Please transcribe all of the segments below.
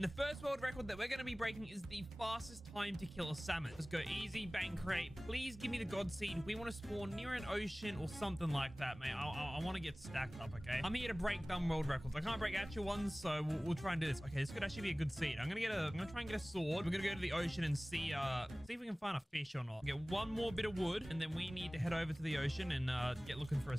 The first world record that we're going to be breaking is the fastest time to kill a salmon. Let's go easy, bang, create. Please give me the god seed. We want to spawn near an ocean or something like that, mate. I, I, I want to get stacked up, okay? I'm here to break dumb world records. I can't break actual ones, so we'll, we'll try and do this. Okay, this could actually be a good seed. I'm going to get a, I'm going to try and get a sword. We're going to go to the ocean and see, uh, see if we can find a fish or not. Get one more bit of wood, and then we need to head over to the ocean and uh, get looking for a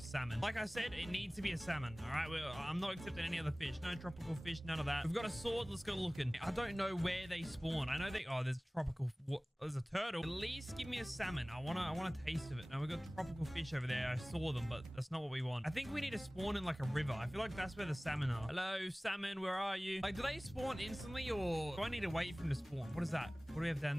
salmon. Like I said, it needs to be a salmon, all right? We're, I'm not accepting any other fish. No tropical fish, none of that. We've got a sword. Let's go I don't know where they spawn. I know they, oh, there's a tropical, what, there's a turtle. At least give me a salmon. I want to, I want a taste of it. Now we've got tropical fish over there. I saw them, but that's not what we want. I think we need to spawn in like a river. I feel like that's where the salmon are. Hello, salmon. Where are you? Like, do they spawn instantly or do I need to wait for them to spawn? What is that? What do we have down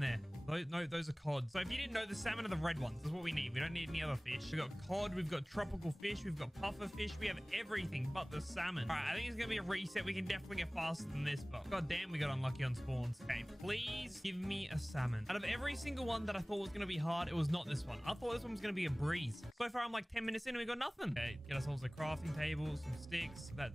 there? Those, no, those are cod. So if you didn't know, the salmon are the red ones. That's what we need. We don't need any other fish. We've got cod. We've got tropical fish. We've got puffer fish. We have everything but the salmon. All right, I think it's going to be a reset. We can definitely get faster than this, but god damn, we got unlucky on spawns. Okay, please give me a salmon. Out of every single one that I thought was going to be hard, it was not this one. I thought this one was going to be a breeze. So far, I'm like 10 minutes in and we got nothing. Okay, get ourselves a crafting table, some sticks, put that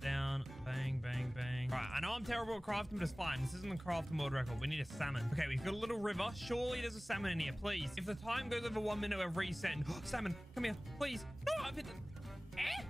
down. Bang, bang, bang. All right, I know I'm terrible at crafting, but it's fine. This isn't a crafting world record. We need a salmon. Okay, we've got a little river. Surely there's a salmon in here, please. If the time goes over one minute, we're resetting. salmon, come here, please. No, I've hit the... Eh?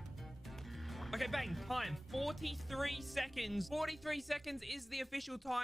Okay, bang. Time. 43 seconds. 43 seconds is the official time.